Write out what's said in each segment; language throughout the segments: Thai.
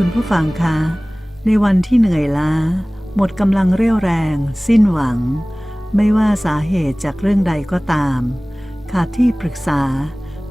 คุณผู้ฟังคะ ในวันที่เหนื่อยล้า หมดกำลังเรี่ยวแรง สิ้นหวัง ไม่ว่าสาเหตุจากเรื่องใดก็ตาม ขาดที่ปรึกษา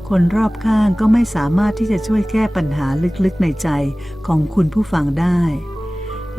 คนรอบข้างก็ไม่สามารถที่จะช่วยแก้ปัญหาลึกๆในใจของคุณผู้ฟังได้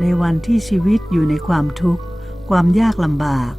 ในวันที่ชีวิตอยู่ในความทุกข์ ความยากลำบาก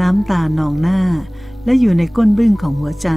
น้ำตานองหน้า และอยู่ในก้นบึ้งของหัวใจ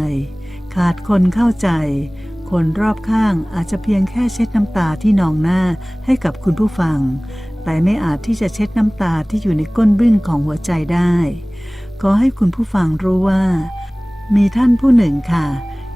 ขาดคนเข้าใจ คนรอบข้างอาจจะเพียงแค่เช็ดน้ำตาที่นองหน้าให้กับคุณผู้ฟัง แต่ไม่อาจที่จะเช็ดน้ำตาที่อยู่ในก้นบึ้งของหัวใจได้ ขอให้คุณผู้ฟังรู้ว่า มีท่านผู้หนึ่งค่ะ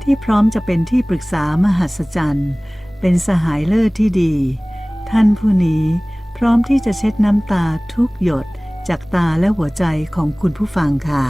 ที่พร้อมจะเป็นที่ปรึกษามหัศจรรย์ เป็นสหายเลิศที่ดี ท่านผู้นี้พร้อมที่จะเช็ดน้ำตาทุกหยดจากตาและหัวใจของคุณผู้ฟังค่ะ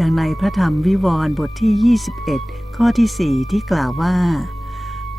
ดังในพระธรรมวิวรณ์บทที่ 21 ข้อที่ 4 ที่กล่าวว่า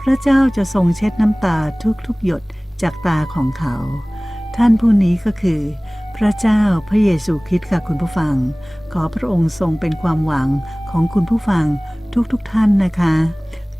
พระเจ้าจะทรงเช็ดน้ำตาทุกๆหยดจากตาของเขา ท่านผู้นี้ก็คือ พระเจ้าพระเยซูคริสต์ค่ะคุณผู้ฟัง ขอพระองค์ทรงเป็นความหวังของคุณผู้ฟังทุกๆทท่านนะคะ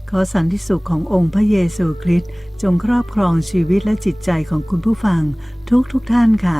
ขอสันติสุขขององค์พระเยซูคริสต์จงครอบครองชีวิตและจิตใจของคุณผู้ฟังทุกๆทท่านค่ะ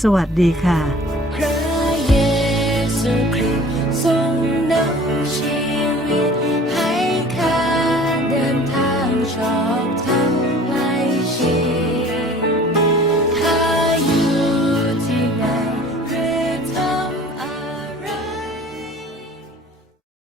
สวัสดีค่ะ